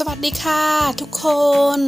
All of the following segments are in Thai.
สวัสดีค่ะทุกคน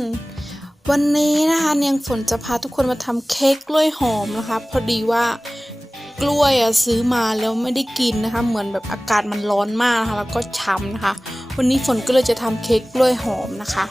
วันนี้นะคะเนียงฝนจะพาทุกคนมาทำเค้กกล้วยหอมนะคะ พอดีว่ากล้วยอะซื้อมาแล้วไม่ได้กินนะคะ เหมือนแบบอากาศมันร้อนมากนะคะแล้วก็ช้ำนะคะ วันนี้ฝนก็เลยจะทำเค้กกล้วยหอมนะคะ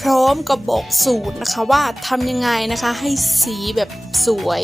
พร้อมกับบอกสูตรนะคะว่าทำยังไงนะคะให้สีแบบสวย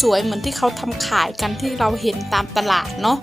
สวยๆเหมือนที่เขาทำขายกันที่เราเห็นตามตลาดเนาะ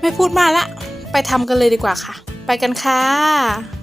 ไม่พูดมากละไปทำกันเลยดีกว่าค่ะ ไปกันค่ะ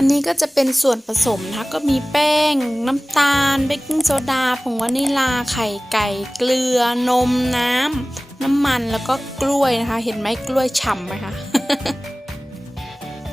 อันนี้ก็จะเป็นส่วนผสมนะคะก็มีแป้ง น้ำตาล เบกกิ้งโซดา ผงวานิลา ไข่ไก่ เกลือ นม น้ำ น้ำมัน แล้วก็กล้วยนะคะ เห็นไหมกล้วยฉ่ำไหมคะ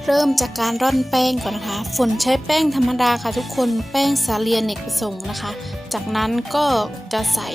เริ่มจากการร่อนแป้งก่อนนะคะ ฝนใช้แป้งธรรมดาค่ะทุกคน แป้งสาเลีอเนกประสงค์นะคะ จากนั้นก็จะใส่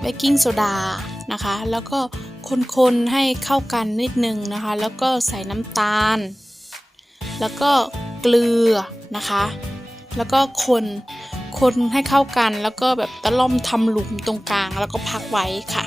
เบกกิ้งโซดานะคะ แล้วก็คนๆให้เข้ากันนิดนึงนะคะ แล้วก็ใส่น้ำตาล แล้วก็ เกลือนะคะ แล้วก็คนคนให้เข้ากันแล้วก็แบบตะล่อมทำหลุมตรงกลางแล้วก็พักไว้ค่ะ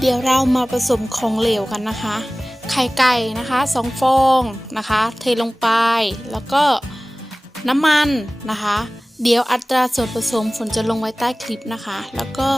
เดี๋ยวเรามาผสมของเหลวกันนะคะ ไข่ไก่นะคะสองฟองนะคะ เทลงไป แล้วก็น้ำมันนะคะ เดี๋ยวอัตราส่วนผสมฝนจะลงไว้ใต้คลิปนะคะ แล้วก็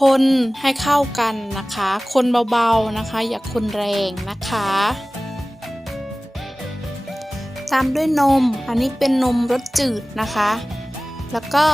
คนให้เข้ากันนะคะ คนเบาๆนะคะ อย่าคนแรงนะคะ ตามด้วยนม อันนี้เป็นนมรสจืดนะคะ แล้วก็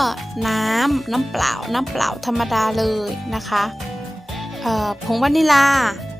น้ำน้ำเปล่าน้ำเปล่าธรรมดาเลยนะคะเอ่อผงวานิลา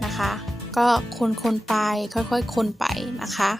นะคะ ก็คนๆไปค่อยๆ คนไปนะคะ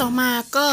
ต่อมาก็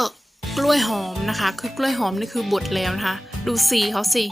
กล้วยหอมนะคะ คือกล้วยหอมนี่คือบดแล้วนะคะ ดูสีเขาสิ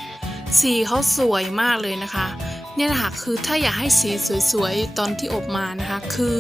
สีเขาสวยมากเลยนะคะ เนี่ยนะค่ะคือถ้าอยากให้สีสวยๆ ตอนที่อบมานะคะ คือ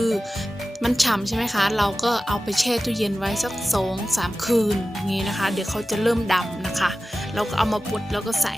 มันฉ่ำใช่ไหมคะ เราก็เอาไปแช่ตู้เย็นไว้สักสองสามคืนงนี้นะคะ เดี๋ยวเขาจะเริ่มดำนะคะ เราก็เอามาปุดแล้วก็ใส่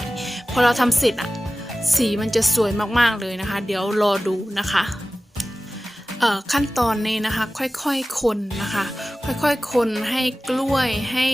พอเราทำเสร็จอะสีมันจะสวยมากๆเลยนะคะ เดี๋ยวรอดูนะคะ ขั้นตอนนี้นะคะค่อยๆคนนะคะ ค่อยๆคนให้กล้วยให้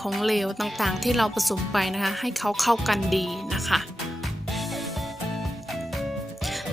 ของเหลวต่างๆ ที่เราผสมไปนะคะ ให้เขาเข้ากันดีนะคะ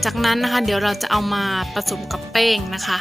จากนั้นนะคะเดี๋ยวเราจะเอามาผสมกับแป้งนะคะ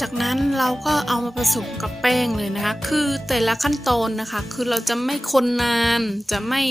จากนั้นเราก็เอามาผสมกับแป้งเลยนะคะ คือแต่ละขั้นตอนนะคะ คือเราจะไม่คนนาน จะไม่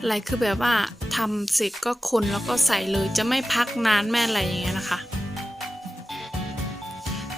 อะไรคือแบบว่าทำเสร็จก็คนแล้วก็ใส่เลยจะไม่พักนานแม่อะไรอย่างเงี้ยนะคะ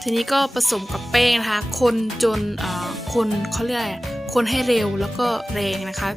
ทีนี้ก็ผสมกับแป้งนะคะ คนจนเอ่อคนเขาเรียกอะไรคนให้เร็วแล้วก็แรงนะคะ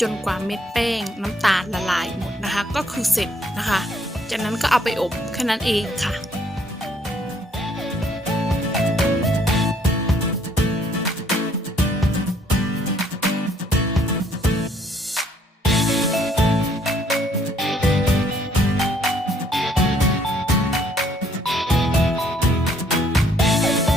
จนกว่าเม็ดแป้งน้ำตาลละลายหมดนะคะ ก็คือเสร็จนะคะ จากนั้นก็เอาไปอบแค่นั้นเองค่ะ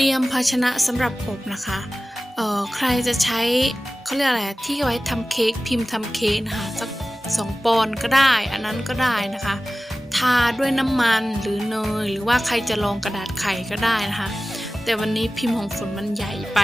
เตรียมภาชนะสำหรับอบนะคะเอ่อใครจะใช้เขาเรียกอะไรที่ไว้ทำเค้กพิมพ์ทำเค้กนะคะสักสองปอนก็ได้ อันนั้นก็ได้นะคะ ทาด้วยน้ำมันหรือเนย หรือว่าใครจะลองกระดาษไข่ก็ได้นะคะ แต่วันนี้พิมพ์ของฝนมันใหญ่ไป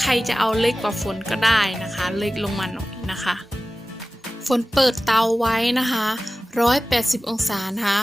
ใครจะเอาเล็กกว่าฝนก็ได้นะคะ เล็กลงมาหน่อยนะคะ ฝนเปิดเตาไว้นะคะ 180 องศานะคะ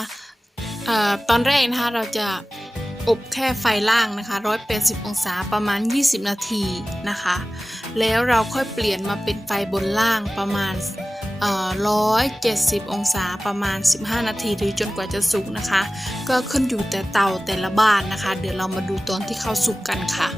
เอ่อตอนแรกนะคะเราจะ อบแค่ไฟล่างนะคะ 180 องศาประมาณ 20 นาทีนะคะ แล้วเราค่อยเปลี่ยนมาเป็นไฟบนล่างประมาณเอ่อ170 องศาประมาณ 15 นาทีหรือจนกว่าจะสุกนะคะ ก็ขึ้นอยู่แต่เตาแต่ละบ้านนะคะ เดี๋ยวเรามาดูตอนที่เขาสุกกันค่ะ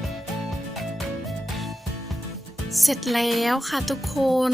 เสร็จแล้วค่ะทุกคน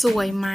สวยไหม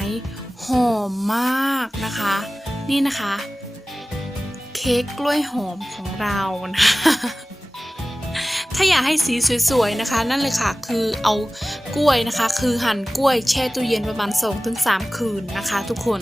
หอมมากนะคะ นี่นะคะ ค้กกล้วยหอมของเรานะคะถ้าอยากให้สีสวยๆนะคะ นั่นเลยค่ะคือเอากล้วยนะคะ คือหั่นกล้วยแช่ตู้เย็นประมาณ2-3คืนนะคะ ทุกคน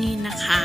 นี่นะคะ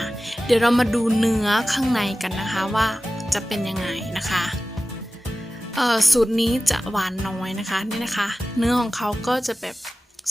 เดี๋ยวเรามาดูเนื้อข้างในกันนะคะว่าจะเป็นยังไงนะคะเอ่อสูตรนี้จะหวานน้อยนะคะนี่นะคะ เนื้อของเขาก็จะแบบ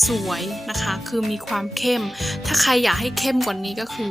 สวยนะคะ คือมีความเข้ม ถ้าใครอยากให้เข้มกว่านี้ก็คือ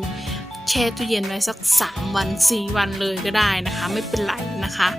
ช่ตู้เย็นไว้สัก 3 วัน 4 วันเลยก็ได้นะคะ ไม่เป็นไรนะคะ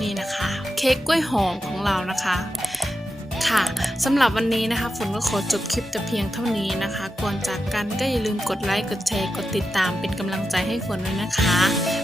นี่นะคะ เค้กกล้วยหอมของเรานะคะค่ะสำหรับวันนี้นะคะฝนก็ขอจบคลิปแต่เพียงเท่านี้นะคะ ก่อนจากกันก็อย่าลืมกดไลค์กดแชร์กดติดตามเป็นกำลังใจให้ฝนด้วยนะคะ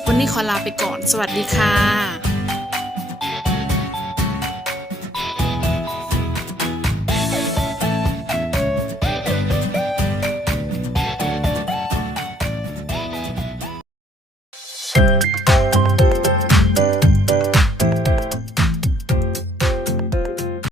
วันนี้ขอลาไปก่อน สวัสดีค่ะ